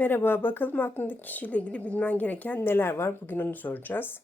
Merhaba, bakalım aklındaki kişiyle ilgili bilmen gereken neler var? Bugün onu soracağız.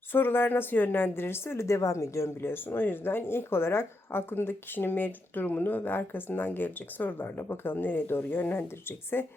Sorular nasıl yönlendirirse öyle devam ediyorum biliyorsun. O yüzden ilk olarak aklındaki kişinin mevcut durumunu ve arkasından gelecek sorularla bakalım nereye doğru yönlendirecekse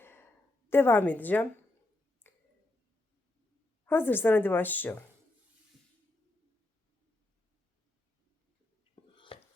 devam edeceğim. Hazırsan hadi başlayalım.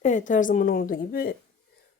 Evet her zaman olduğu gibi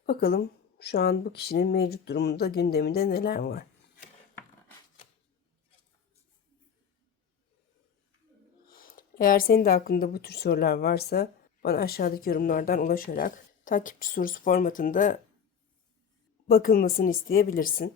bakalım şu an bu kişinin mevcut durumunda gündeminde neler var. Eğer senin de aklında bu tür sorular varsa bana aşağıdaki yorumlardan ulaşarak takipçi sorusu formatında bakılmasını isteyebilirsin.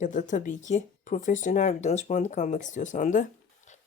Ya da tabii ki profesyonel bir danışmanlık almak istiyorsan da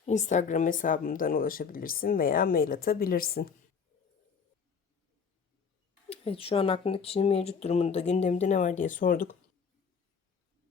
Instagram hesabımdan ulaşabilirsin veya mail atabilirsin. Evet şu an aklındaki kişinin mevcut durumunda gündeminde ne var diye sorduk.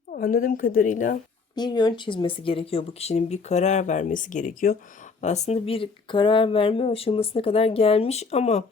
Anladığım kadarıyla bir yön çizmesi gerekiyor bu kişinin bir karar vermesi gerekiyor. Aslında bir karar verme aşamasına kadar gelmiş ama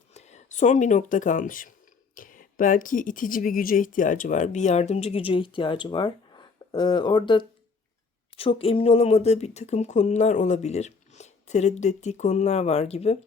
son bir nokta kalmış. Belki itici bir güce ihtiyacı var, bir yardımcı güce ihtiyacı var. Ee, orada çok emin olamadığı bir takım konular olabilir. Tereddüt ettiği konular var gibi.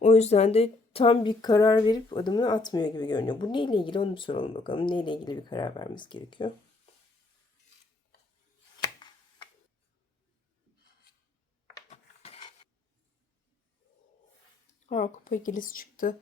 O yüzden de tam bir karar verip adımını atmıyor gibi görünüyor. Bu neyle ilgili onu bir soralım bakalım. Neyle ilgili bir karar vermesi gerekiyor? Aa, kupa ikilisi çıktı.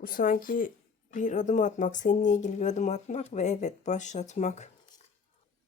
Bu sanki bir adım atmak, seninle ilgili bir adım atmak ve evet başlatmak.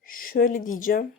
Şöyle diyeceğim.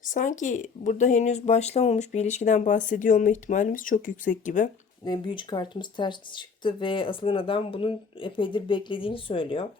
Sanki burada henüz başlamamış bir ilişkiden bahsediyor olma ihtimalimiz çok yüksek gibi. E, Büyücü kartımız ters çıktı ve asılan adam bunun epeydir beklediğini söylüyor.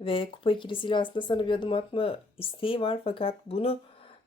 Ve kupa ikilisiyle aslında sana bir adım atma isteği var fakat bunu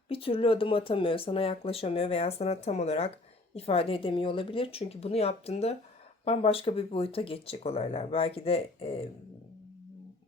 bir türlü adım atamıyor, sana yaklaşamıyor veya sana tam olarak ifade edemiyor olabilir. Çünkü bunu yaptığında bambaşka bir boyuta geçecek olaylar. Belki de e,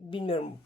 bilmiyorum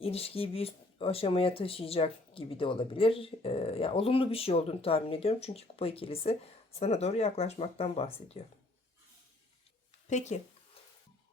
ilişkiyi bir aşamaya taşıyacak gibi de olabilir. E, ya olumlu bir şey olduğunu tahmin ediyorum. Çünkü kupa ikilisi sana doğru yaklaşmaktan bahsediyor. Peki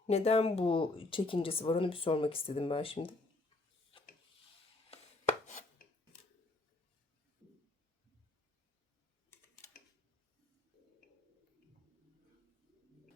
neden bu çekincesi var onu bir sormak istedim ben şimdi.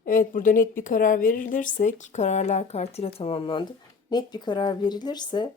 Evet burada net bir karar verilirse ki kararlar kartıyla tamamlandı. Net bir karar verilirse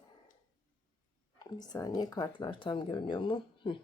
bir saniye kartlar tam görünüyor mu? Hı.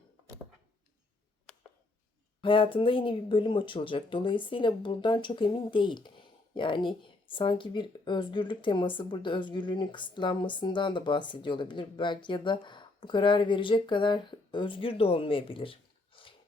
Hayatında yeni bir bölüm açılacak. Dolayısıyla buradan çok emin değil. Yani sanki bir özgürlük teması burada özgürlüğünün kısıtlanmasından da bahsediyor olabilir. Belki ya da bu kararı verecek kadar özgür de olmayabilir.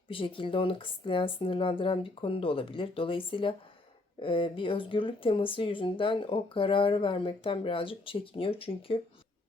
Bir şekilde onu kısıtlayan, sınırlandıran bir konu da olabilir. Dolayısıyla e, bir özgürlük teması yüzünden o kararı vermekten birazcık çekiniyor. Çünkü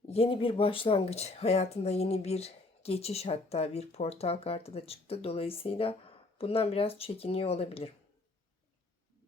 yeni bir başlangıç, hayatında yeni bir geçiş hatta bir portal kartı da çıktı. Dolayısıyla bundan biraz çekiniyor olabilir.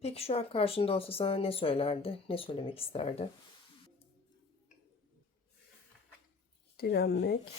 Peki şu an karşında olsa sana ne söylerdi? Ne söylemek isterdi? Direnmek,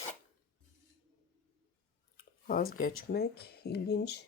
vazgeçmek, ilginç,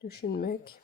düşünmek.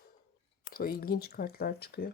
Çok ilginç kartlar çıkıyor.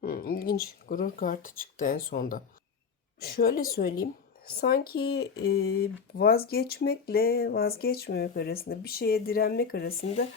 Hı, ilginç gurur kartı çıktı en sonda. Şöyle söyleyeyim. Sanki e, vazgeçmekle vazgeçmemek arasında bir şeye direnmek arasında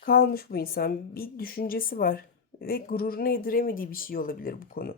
kalmış bu insan. Bir düşüncesi var ve gururuna yediremediği bir şey olabilir bu konu.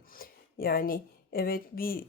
Yani evet bir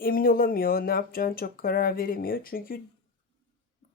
emin olamıyor, ne yapacağını çok karar veremiyor. Çünkü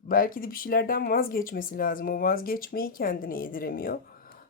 belki de bir şeylerden vazgeçmesi lazım. O vazgeçmeyi kendine yediremiyor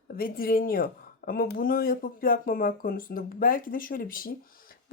ve direniyor. Ama bunu yapıp yapmamak konusunda belki de şöyle bir şey.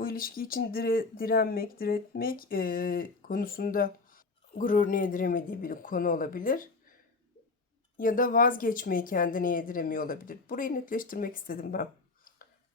Bu ilişki için dire, direnmek, diretmek e, konusunda gururunu yediremediği bir konu olabilir. Ya da vazgeçmeyi kendine yediremiyor olabilir. Burayı netleştirmek istedim ben.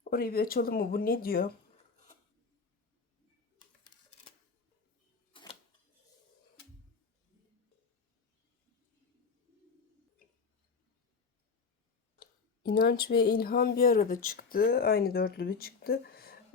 Orayı bir açalım mı? Bu ne diyor? İnanç ve ilham bir arada çıktı. Aynı dörtlülü çıktı.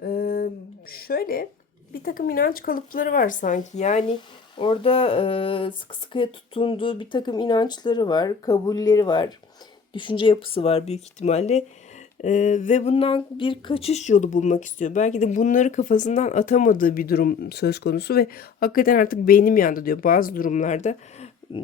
Ee, şöyle bir takım inanç kalıpları var sanki. Yani orada e, sıkı sıkıya tutunduğu bir takım inançları var. Kabulleri var. Düşünce yapısı var büyük ihtimalle. Ee, ve bundan bir kaçış yolu bulmak istiyor. Belki de bunları kafasından atamadığı bir durum söz konusu ve hakikaten artık beynim yandı diyor bazı durumlarda. Hmm,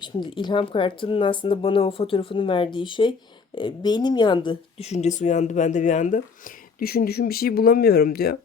Şimdi ilham kartının aslında bana o fotoğrafını verdiği şey e, beynim yandı düşüncesi uyandı bende bir anda. Düşün düşün bir şey bulamıyorum diyor.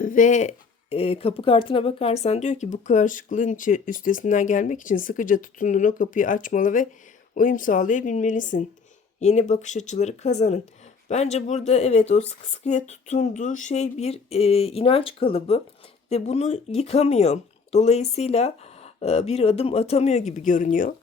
Ve e, kapı kartına bakarsan diyor ki bu karışıklığın üstesinden gelmek için sıkıca tutunduğun o kapıyı açmalı ve uyum sağlayabilmelisin. Yeni bakış açıları kazanın. Bence burada evet o sıkı sıkıya tutunduğu şey bir e, inanç kalıbı ve bunu yıkamıyor. Dolayısıyla e, bir adım atamıyor gibi görünüyor.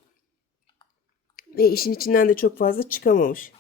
Ve işin içinden de çok fazla çıkamamış.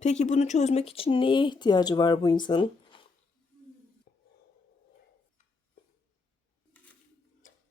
Peki bunu çözmek için neye ihtiyacı var bu insanın?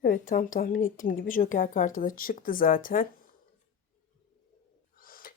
Evet tam tahmin ettiğim gibi Joker kartı da çıktı zaten.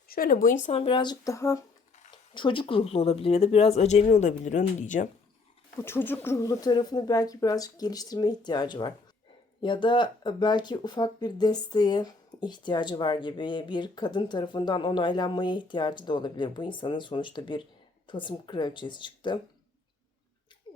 Şöyle bu insan birazcık daha çocuk ruhlu olabilir ya da biraz acemi olabilir onu diyeceğim. Bu çocuk ruhlu tarafını belki birazcık geliştirme ihtiyacı var. Ya da belki ufak bir desteğe ihtiyacı var gibi bir kadın tarafından onaylanmaya ihtiyacı da olabilir. Bu insanın sonuçta bir tasım kraliçesi çıktı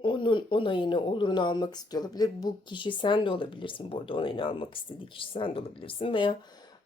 onun onayını, olurunu almak istiyor olabilir. Bu kişi sen de olabilirsin. Bu arada onayını almak istediği kişi sen de olabilirsin. Veya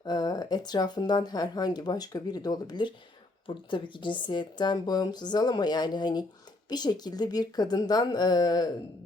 e, etrafından herhangi başka biri de olabilir. Burada tabii ki cinsiyetten bağımsız ama yani hani bir şekilde bir kadından e,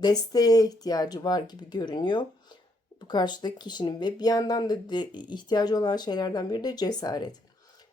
desteğe ihtiyacı var gibi görünüyor. Bu karşıdaki kişinin ve bir yandan da de, ihtiyacı olan şeylerden biri de cesaret.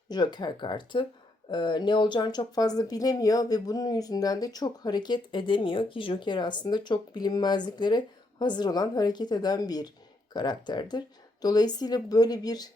Joker kartı e, ne olacağını çok fazla bilemiyor ve bunun yüzünden de çok hareket edemiyor ki Joker aslında çok bilinmezliklere hazır olan hareket eden bir karakterdir. Dolayısıyla böyle bir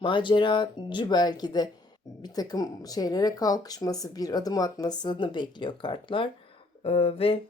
maceracı belki de bir takım şeylere kalkışması, bir adım atmasını bekliyor kartlar E, ve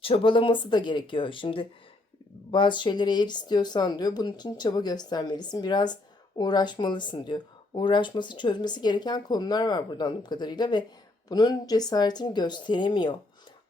çabalaması da gerekiyor. Şimdi bazı şeyleri eğer istiyorsan diyor bunun için çaba göstermelisin. Biraz uğraşmalısın diyor uğraşması, çözmesi gereken konular var burada anladığım kadarıyla ve bunun cesaretini gösteremiyor.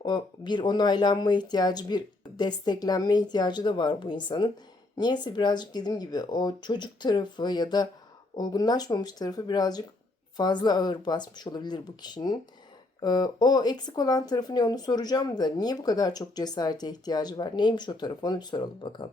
O bir onaylanma ihtiyacı, bir desteklenme ihtiyacı da var bu insanın. Niyeyse birazcık dediğim gibi o çocuk tarafı ya da olgunlaşmamış tarafı birazcık fazla ağır basmış olabilir bu kişinin. Ee, O eksik olan tarafı ne onu soracağım da niye bu kadar çok cesarete ihtiyacı var? Neymiş o taraf? Onu bir soralım bakalım.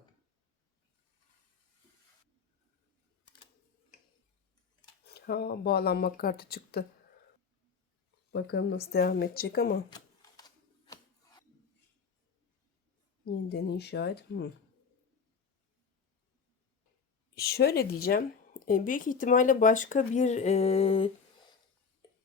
Ha, bağlanmak kartı çıktı. Bakalım nasıl devam edecek ama. Yeniden inşa et. Hmm. Şöyle diyeceğim. E, büyük ihtimalle başka bir e,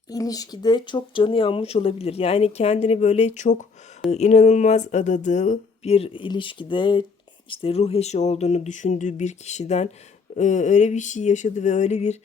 ilişkide çok canı yanmış olabilir. Yani kendini böyle çok e, inanılmaz adadığı bir ilişkide işte ruh eşi olduğunu düşündüğü bir kişiden e, öyle bir şey yaşadı ve öyle bir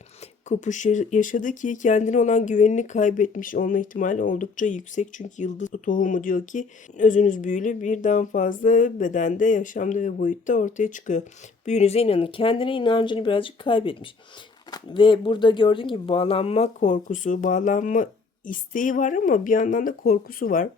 kopuş yaşadı ki kendine olan güvenini kaybetmiş olma ihtimali oldukça yüksek. Çünkü yıldız tohumu diyor ki özünüz büyülü birden fazla bedende, yaşamda ve boyutta ortaya çıkıyor. Büyünüze inanın. Kendine inancını birazcık kaybetmiş. Ve burada gördüğün gibi bağlanma korkusu, bağlanma isteği var ama bir yandan da korkusu var.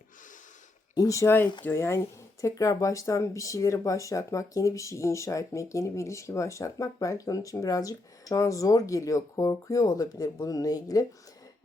İnşa et diyor. Yani tekrar baştan bir şeyleri başlatmak, yeni bir şey inşa etmek, yeni bir ilişki başlatmak belki onun için birazcık şu an zor geliyor, korkuyor olabilir bununla ilgili.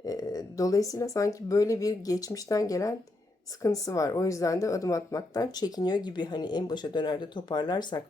Ee, Dolayısıyla sanki böyle bir geçmişten gelen sıkıntısı var. O yüzden de adım atmaktan çekiniyor gibi hani en başa dönerde toparlarsak.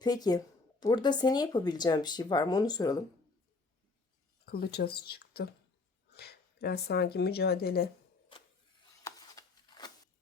Peki burada seni yapabileceğin bir şey var mı onu soralım. Kılıç ası çıktı. Biraz sanki mücadele.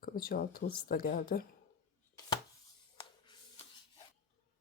Kılıç altılısı da geldi.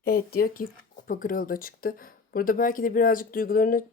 Evet diyor ki kupa kralı da çıktı. Burada belki de birazcık duygularını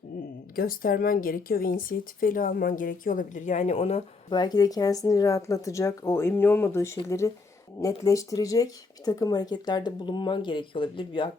göstermen gerekiyor ve inisiyatifi ele alman gerekiyor olabilir. Yani ona belki de kendisini rahatlatacak, o emin olmadığı şeyleri netleştirecek bir takım hareketlerde bulunman gerekiyor olabilir. Bir ak-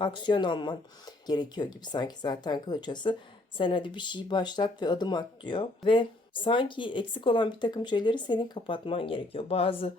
aksiyon alman gerekiyor gibi sanki zaten kılıçası. Sen hadi bir şeyi başlat ve adım at diyor. Ve sanki eksik olan bir takım şeyleri senin kapatman gerekiyor. Bazı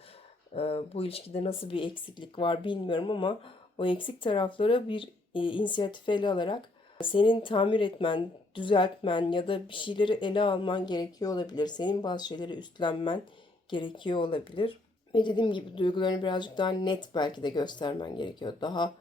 e, bu ilişkide nasıl bir eksiklik var bilmiyorum ama o eksik tarafları bir e, inisiyatif ele alarak senin tamir etmen, düzeltmen ya da bir şeyleri ele alman gerekiyor olabilir. Senin bazı şeyleri üstlenmen gerekiyor olabilir. Ve dediğim gibi duygularını birazcık daha net belki de göstermen gerekiyor. Daha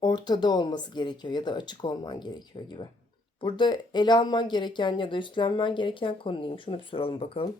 ortada olması gerekiyor ya da açık olman gerekiyor gibi. Burada ele alman gereken ya da üstlenmen gereken konu neymiş? Şunu bir soralım bakalım.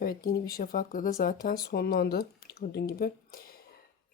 Evet yeni bir şafakla da zaten sonlandı. Gördüğün gibi.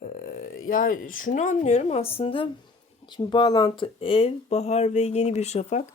Ee, ya şunu anlıyorum aslında. Şimdi bağlantı ev, bahar ve yeni bir şafak.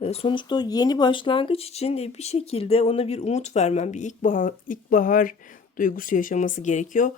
Ee, sonuçta yeni başlangıç için bir şekilde ona bir umut vermem, bir ilkbahar, ilkbahar duygusu yaşaması gerekiyor.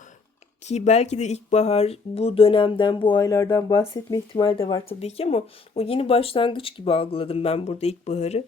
Ki belki de ilkbahar bu dönemden, bu aylardan bahsetme ihtimali de var tabii ki ama o yeni başlangıç gibi algıladım ben burada ilkbaharı.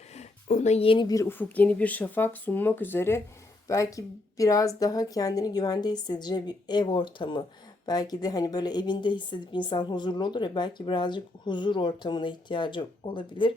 Ona yeni bir ufuk, yeni bir şafak sunmak üzere belki biraz daha kendini güvende hissedeceği bir ev ortamı. Belki de hani böyle evinde hissedip insan huzurlu olur ya belki birazcık huzur ortamına ihtiyacı olabilir.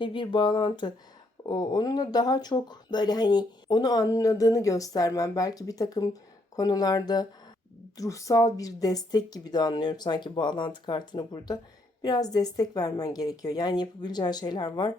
Ve bir bağlantı. Onunla daha çok böyle hani onu anladığını göstermem. Belki bir takım konularda ruhsal bir destek gibi de anlıyorum sanki bağlantı kartını burada. Biraz destek vermen gerekiyor. Yani yapabileceğin şeyler var.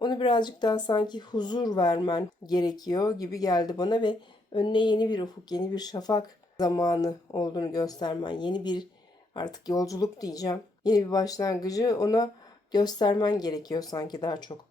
Onu birazcık daha sanki huzur vermen gerekiyor gibi geldi bana ve önüne yeni bir ufuk, yeni bir şafak zamanı olduğunu göstermen, yeni bir artık yolculuk diyeceğim. Yeni bir başlangıcı ona göstermen gerekiyor sanki daha çok.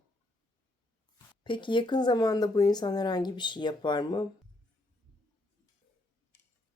Peki yakın zamanda bu insan herhangi bir şey yapar mı?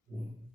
Bir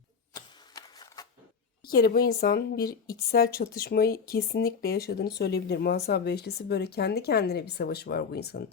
kere bu insan bir içsel çatışmayı kesinlikle yaşadığını söyleyebilir. Masa Beşlisi böyle kendi kendine bir savaşı var bu insanın.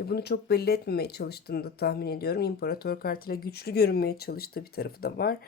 Ve bunu çok belli etmemeye çalıştığını da tahmin ediyorum. İmparator kartıyla güçlü görünmeye çalıştığı bir tarafı da var.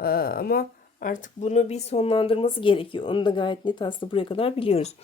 Ee, ama artık bunu bir sonlandırması gerekiyor. Onu da gayet net aslında buraya kadar biliyoruz.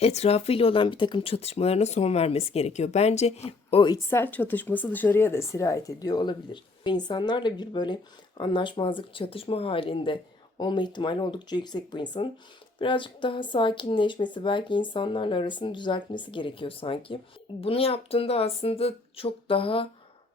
Etrafıyla olan bir takım çatışmalarına son vermesi gerekiyor. Bence o içsel çatışması dışarıya da sirayet ediyor olabilir. İnsanlarla bir böyle anlaşmazlık, çatışma halinde olma ihtimali oldukça yüksek bu insanın. Birazcık daha sakinleşmesi, belki insanlarla arasını düzeltmesi gerekiyor sanki. Bunu yaptığında aslında çok daha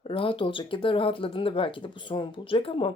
rahat olacak ya da rahatladığında belki de bu son bulacak ama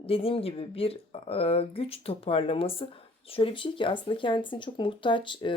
dediğim gibi bir e, güç toparlaması şöyle bir şey ki aslında kendisini çok muhtaç e,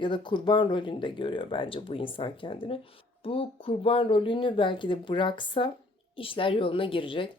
ya da kurban rolünde görüyor bence bu insan kendini. Bu kurban rolünü belki de bıraksa işler yoluna girecek.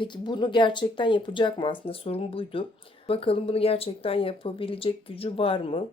Peki bunu gerçekten yapacak mı? Aslında sorun buydu. Bakalım bunu gerçekten yapabilecek gücü var mı?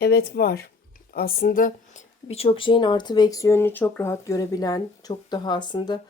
Evet var. Aslında birçok şeyin artı ve eksi yönünü çok rahat görebilen, çok daha aslında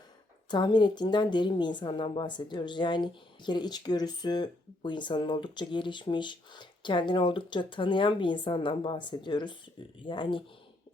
tahmin ettiğinden derin bir insandan bahsediyoruz. Yani bir kere içgörüsü bu insanın oldukça gelişmiş, kendini oldukça tanıyan bir insandan bahsediyoruz. Yani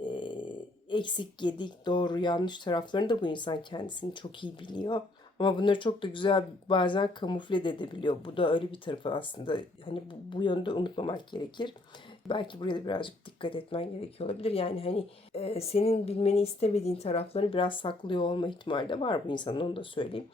e, eksik, gedik, doğru, yanlış taraflarını da bu insan kendisini çok iyi biliyor. Ama bunları çok da güzel bazen kamufle de edebiliyor. Bu da öyle bir tarafı aslında. Hani bu, bu yönde unutmamak gerekir. Belki buraya da birazcık dikkat etmen gerekiyor olabilir. Yani hani e, senin bilmeni istemediğin taraflarını biraz saklıyor olma ihtimali de var bu insanın onu da söyleyeyim.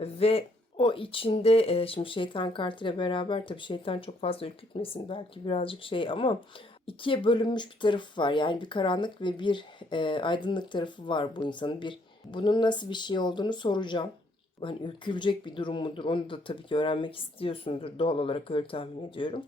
Ve o içinde e, şimdi şeytan kartıyla beraber tabii şeytan çok fazla ürkütmesin belki birazcık şey ama ikiye bölünmüş bir tarafı var. Yani bir karanlık ve bir e, aydınlık tarafı var bu insanın. Bir bunun nasıl bir şey olduğunu soracağım. Hani ürkülecek bir durum mudur? Onu da tabii ki öğrenmek istiyorsundur. Doğal olarak öyle tahmin ediyorum.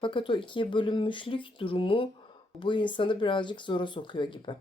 Fakat o ikiye bölünmüşlük durumu bu insanı birazcık zora sokuyor gibi.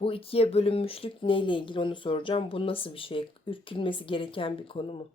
Bu ikiye bölünmüşlük neyle ilgili onu soracağım. Bu nasıl bir şey? Ürkülmesi gereken bir konu mu?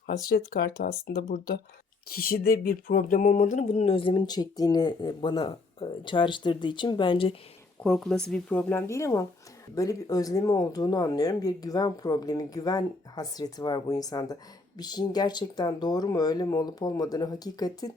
Hasret kartı aslında burada kişide bir problem olmadığını, bunun özlemini çektiğini e, bana e, çağrıştırdığı için bence korkulası bir problem değil ama böyle bir özlemi olduğunu anlıyorum. Bir güven problemi, güven hasreti var bu insanda. Bir şeyin gerçekten doğru mu, öyle mi olup olmadığını, hakikatin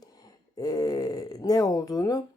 e, ne olduğunu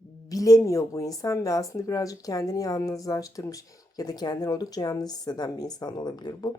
bilemiyor bu insan ve aslında birazcık kendini yalnızlaştırmış ya da kendini oldukça yalnız hisseden bir insan olabilir bu.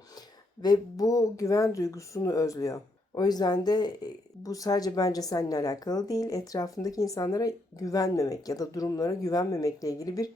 Ve bu güven duygusunu özlüyor. O yüzden de bu sadece bence seninle alakalı değil. Etrafındaki insanlara güvenmemek ya da durumlara güvenmemekle ilgili bir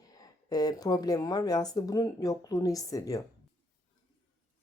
e, problem var ve aslında bunun yokluğunu hissediyor.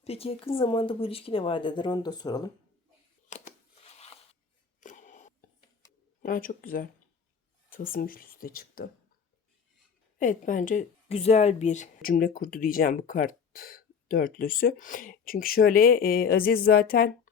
Peki yakın zamanda bu ilişki ne vaat eder onu da soralım. Ha, çok güzel. Tılsım üçlüsü de çıktı. Evet bence güzel bir cümle kurdu diyeceğim bu kart dörtlüsü. Çünkü şöyle e, Aziz zaten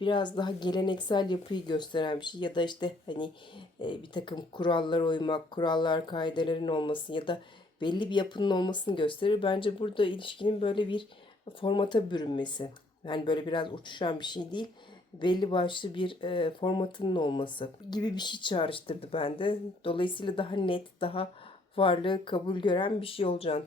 biraz daha geleneksel yapıyı gösteren bir şey ya da işte hani e, bir takım kurallara uymak, kurallar, kaidelerin olması ya da belli bir yapının olmasını gösterir. Bence burada ilişkinin böyle bir formata bürünmesi. Yani böyle biraz uçuşan bir şey değil. Belli başlı bir e, formatının olması gibi bir şey çağrıştırdı bende. Dolayısıyla daha net, daha varlığı kabul gören bir şey olacağını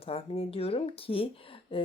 tahmin ediyorum ki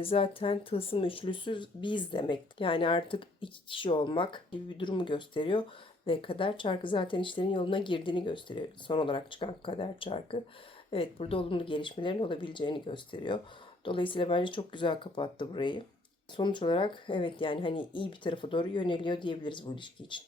zaten tılsım üçlüsü biz demek. Yani artık iki kişi olmak gibi bir durumu gösteriyor ve kader çarkı zaten işlerin yoluna girdiğini gösteriyor. Son olarak çıkan kader çarkı. Evet burada olumlu gelişmelerin olabileceğini gösteriyor. Dolayısıyla bence çok güzel kapattı burayı. Sonuç olarak evet yani hani iyi bir tarafa doğru yöneliyor diyebiliriz bu ilişki için.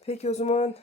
Peki o zaman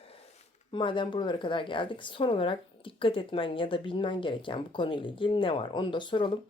madem buralara kadar geldik son olarak dikkat etmen ya da bilmen gereken bu konuyla ilgili ne var onu da soralım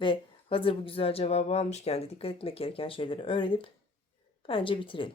ve hazır bu güzel cevabı almışken de dikkat etmek gereken şeyleri öğrenip bence bitirelim.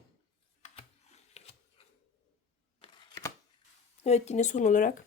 Evet yine son olarak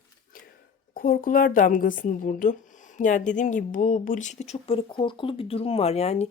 korkular damgasını vurdu. Yani dediğim gibi bu, bu ilişkide çok böyle korkulu bir durum var. Yani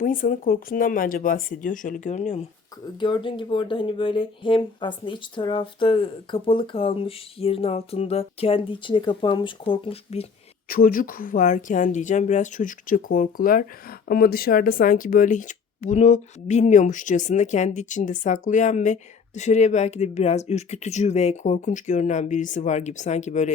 bu insanın korkusundan bence bahsediyor. Şöyle görünüyor mu? Gördüğün gibi orada hani böyle hem aslında iç tarafta kapalı kalmış yerin altında kendi içine kapanmış korkmuş bir çocuk varken diyeceğim biraz çocukça korkular ama dışarıda sanki böyle hiç bunu bilmiyormuşçasına kendi içinde saklayan ve dışarıya belki de biraz ürkütücü ve korkunç görünen birisi var gibi sanki böyle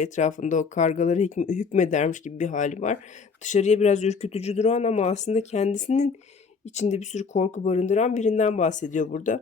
etrafında o kargaları hükm- hükmedermiş gibi bir hali var. Dışarıya biraz ürkütücü duran ama aslında kendisinin içinde bir sürü korku barındıran birinden bahsediyor burada.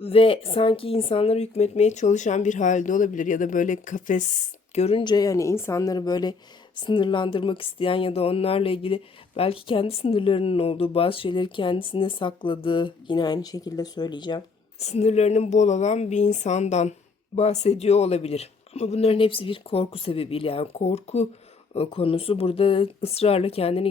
Ve sanki insanları hükmetmeye çalışan bir halde olabilir ya da böyle kafes görünce yani insanları böyle sınırlandırmak isteyen ya da onlarla ilgili belki kendi sınırlarının olduğu bazı şeyleri kendisine sakladığı yine aynı şekilde söyleyeceğim. Sınırlarının bol olan bir insandan bahsediyor olabilir. Ama bunların hepsi bir korku sebebiyle yani korku e, konusu burada ısrarla kendini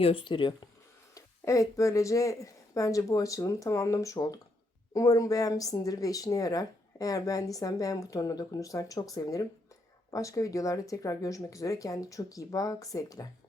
gösteriyor. Evet böylece bence bu açılımı tamamlamış olduk. Umarım beğenmişsindir ve işine yarar. Eğer beğendiysen beğen butonuna dokunursan çok sevinirim. Başka videolarda tekrar görüşmek üzere. Kendine çok iyi bak. Sevgiler.